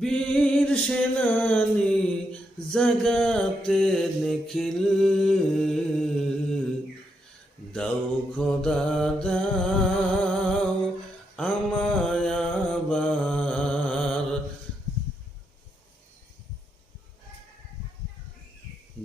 বীর সেনানি জাগাতে নিখিল। দাও খোদা দাও আমায়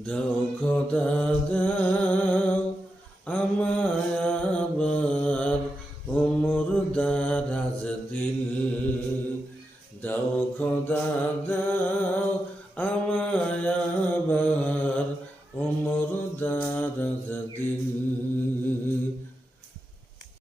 দাও খোদা দাও ওমর দারাজ দিল। দাও খোদা দাও আমায় আবার অমর দারাজ দিল।